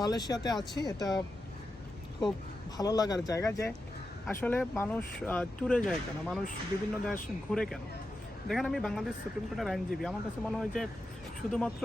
মালয়েশিয়াতে আছি, এটা খুব ভালো লাগার জায়গা যে আসলে মানুষ ট্যুরে যায় কেন? মানুষ বিভিন্ন দেশ ঘুরে কেন? দেখেন আমি বাংলাদেশ সুপ্রিম কোর্টের আইনজীবী। আমার কাছে মনে হয় যে শুধুমাত্র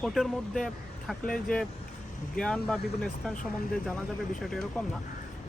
কোর্টের মধ্যে থাকলে যে জ্ঞান বা বিভিন্ন স্থান সম্বন্ধে জানা যাবে বিষয়টা এরকম না।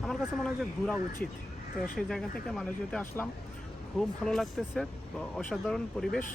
আমার কাছে মনে হয় যে ঘোরা উচিত। তো সেই জায়গা থেকে মালয়েশিয়াতে আসলাম। খুব ভালো লাগতেছে, অসাধারণ পরিবেশ।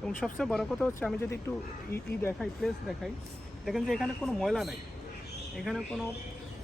এবং সবচেয়ে বড় কথা হচ্ছে, আমি যদি একটু ই ই দেখাই প্লেস দেখাই। দেখেন যে এখানে কোনো ময়লা নাই। এখানে কোনো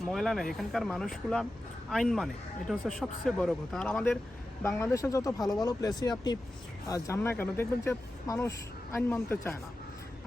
ময়লা নেই। এখানকার মানুষগুলা আইন মানে। এটা হচ্ছে সবচেয়ে বড় কথা। আর আমাদের বাংলাদেশে যত ভালো ভালো প্লেসে আপনি যান না কেন, দেখবেন যে মানুষ আইন মানতে চায় না।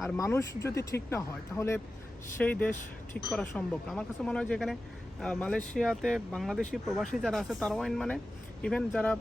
আর মানুষ যদি ঠিক না হয়, তাহলে সেই দেশ ঠিক করা সম্ভব আমার কাছে মনে হয় যে এখানে মালয়েশিয়াতে বাংলাদেশি প্রবাসী যারা আছে, তারাও আইন মানে। ইভেন যারা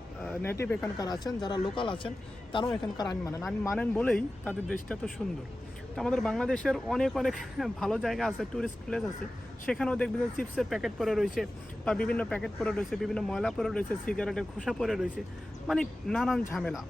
নেটিভ এখানকার আছেন, যারা লোকাল আছেন, তারাও এখানকার আইন মানেন আইন মানেন বলেই তাদের দেশটা তো সুন্দর। তো আমাদের বাংলাদেশের অনেক অনেক ভালো জায়গা আছে ট্যুরিস্ট প্লেস আছে। সেখানেও দেখবেন যে চিপসের প্যাকেট পরে রয়েছে বা বিভিন্ন প্যাকেট পরে রয়েছে, বিভিন্ন ময়লা পরে রয়েছে সিগারেটের খোসা পরে রয়েছে মানে নানান ঝামেলা।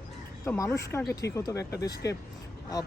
তো মানুষকে আগে ঠিক হতো একটা দেশকে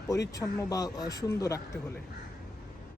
পরিচ্ছন্ন বা সুন্দর রাখতে হলে।